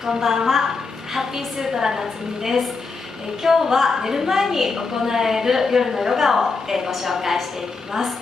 こんばんは。ハッピースートラ夏美です。え今日は寝る前に行える夜のヨガをえご紹介していきます、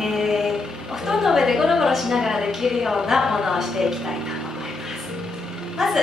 えー、お布団の上でゴロゴロしながらできるようなものをしていきたいと思います。まず、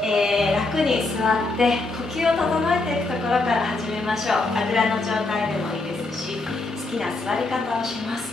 えー、楽に座って呼吸を整えていくところから始めましょう。あぐらの状態でもいいですし好きな座り方をします。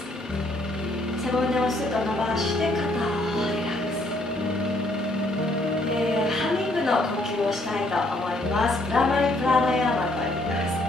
背骨をスッと伸ばして肩の呼吸をしたいと思います。プラマリプラナヤマと言います、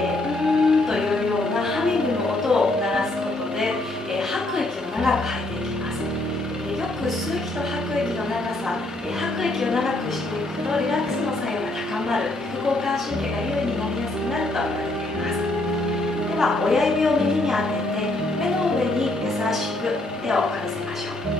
えー、うーんというようなハミングの音を鳴らすことで、えー、吐く息を長く吐いていきます、えよく吸う息と吐く息の長さ、え吐く息を長くしていくとリラックスの作用が高まる。副交感神経が優位になりやすくなると言われています。では親指を耳に当てて目の上に優しく手をかぶせましょう。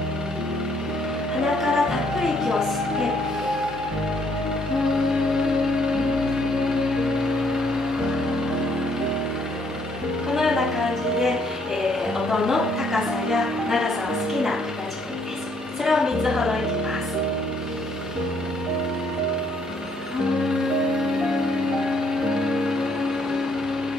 鼻からたっぷり息を吸ってこのような感じで、えー、音の高さや長さを好きな形でいいです。それを3つほどいきます。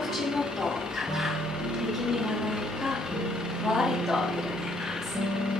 口元肩右に曲げたふわりと緩めます。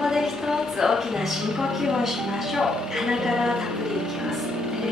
ここで1つ大きな深呼吸をしましょう鼻からたっぷり息を吸って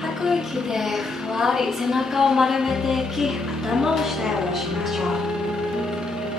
吐く息でふわり背中を丸めていき頭を下へ下ろしましょう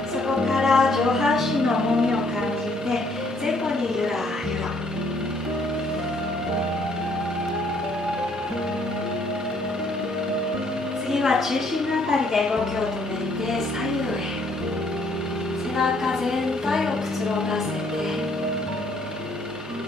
そこから上半身の重みを感じて前後にゆらゆら次は中心の辺りで動きを止めて左右へ背中全体をくつろがせて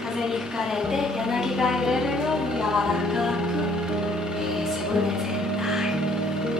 風に吹かれて柳が揺れるように柔らかく、えー、背骨全体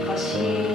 腰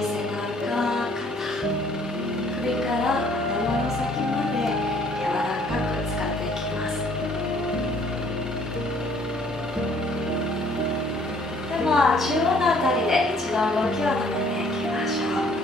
中央の辺りで一度動きを止めていきましょう。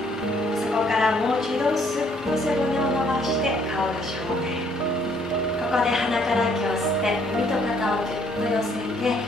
そこからもう一度スッと背骨を伸ばして顔が正面。ここで鼻から息を吸って耳と肩をぎゅっと寄せて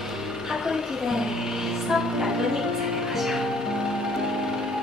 吐く息でストップ楽に下げましょう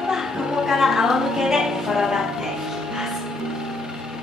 ではここから仰向けで転がっていきます。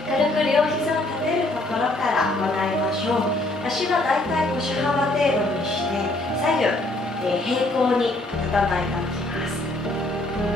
軽く両膝を立てるところから行いましょう。足はだいたい腰幅程度にして左右、え平行に整えておきます。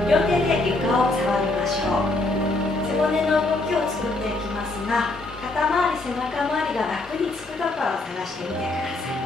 両手で床を触りましょう。背骨の動きを作っていきますが肩周り背中周りが楽につくところを探してみてください。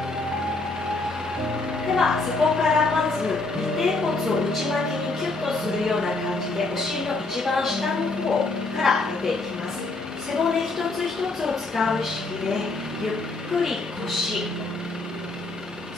ではそこからまず尾てい骨を内巻きにキュッとするような感じでお尻の一番下の方から出ていきます。背骨一つ一つを使う意識でゆっくり腰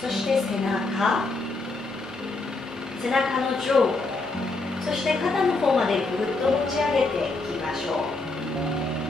そして背中。背中の上。部そして肩の方までぐっと持ち上げていきましょう、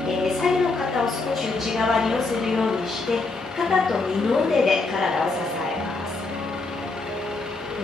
えー、左右の肩を少し内側に寄せるようにして肩と二の腕で体を支えます、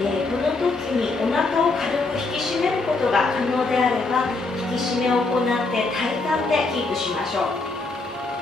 えー、この時にお腹を軽く引き締めることが可能であれば引き締めを行って体幹でキープしましょう。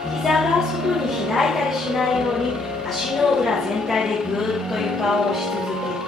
膝が外に開いたりしないように足の裏全体でぐーっと床を押し続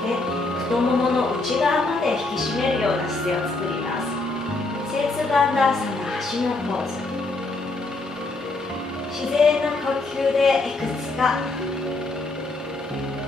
けて太ももの内側まで引き締めるような姿勢を作ります。セーツバンダーサナ足のポーズ。自然な呼吸でいくつか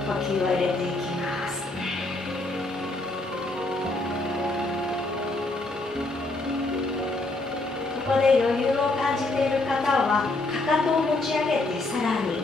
呼吸を入れていきます。ここで余裕を感じている方はかかとを持ち上げてさらに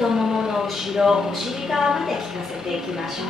太ももの後ろお尻側まで効かせていきましょう。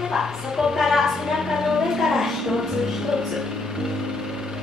ではそこから背中の上から一つ一つ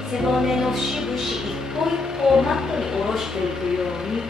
背骨の節々一個一個をマットに下ろしていくように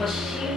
腰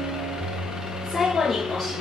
最後にお尻。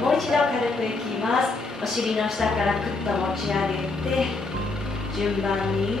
もう一度軽くいきます。お尻の下からくっと持ち上げて順番に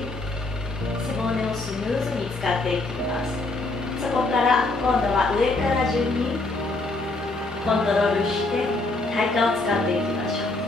背骨をスムーズに使っていきます。そこから今度は上から順にコントロールして体幹を使っていきましょう。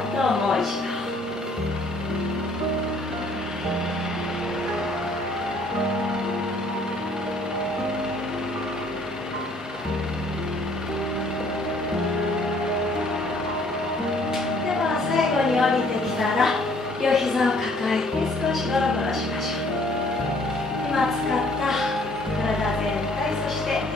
あともう一度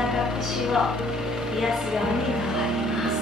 中腰を癒すように変わります。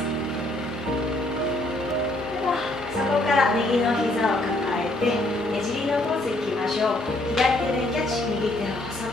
ではそこから右の膝を抱えてねじりのポーズいきましょう。左手でキャッチ右手を外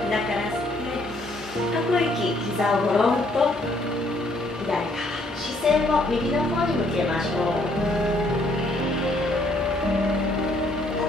鼻から吸って吐く息膝をゴロンと。左側視線を右の方に向けましょう。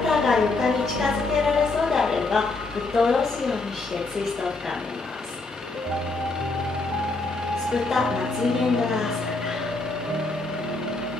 肩が床に近づけられそうであればぐっと下ろすようにしてツイストを深めます。スクタマツイレンドラーサ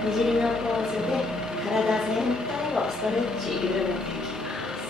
ナねじりのポーズで体全体をストレッチ緩めていきます。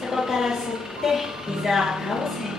そこから吸って膝赤をセンター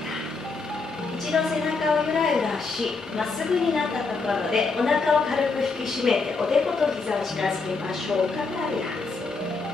一度背中をゆらゆらしまっすぐになったところでお腹を軽く引き締めておでこと膝を近づけましょうかリラックス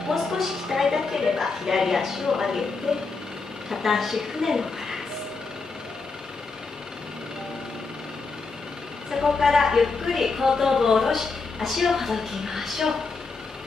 もう少し鍛えたければ左足を上げて片足船のバランス。そこからゆっくり後頭部を下ろし足をほどきましょう。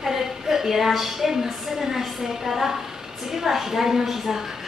軽く揺らしてまっすぐな姿勢から次は左の膝を抱え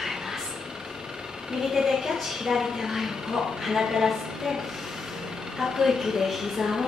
右手でキャッチ左手は横鼻から吸って吐く息で膝を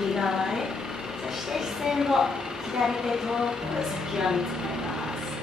右側へ。そして視線を左手遠く先を見つめます。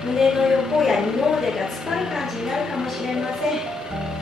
胸の横や二の腕が突っ張る感じになるかもしれません。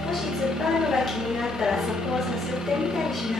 もし突っ張るのが気になったらそこをさすってみたりしな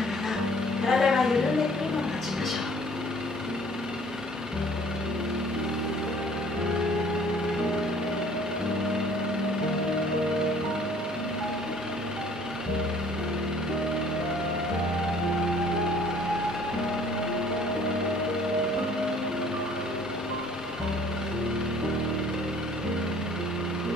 がら体が緩んでくるのを待ちましょう。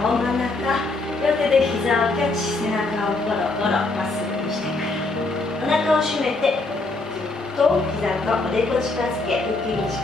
顔真ん中両手で膝をキャッチ背中をゴロゴロまっすぐにしてからお腹を締めてずっと膝とおでこ近づけ浮きに力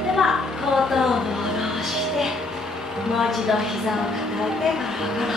では後頭部を下ろしてもう一度膝を抱えてゴロゴロ。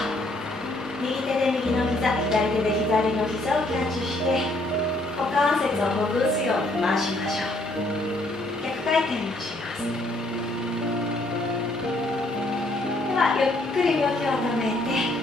右手で右の膝左手で左の膝をキャッチして。股関節をほぐすように回しましょう。逆回転もします。ではゆっくり動きを止めて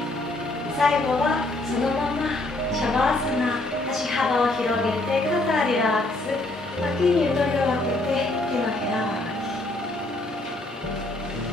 最後はそのままシャバーサナ足幅を広げて肩リラックス。脇にゆとりを分けて手のひらを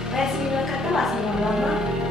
お休みの方はそのまま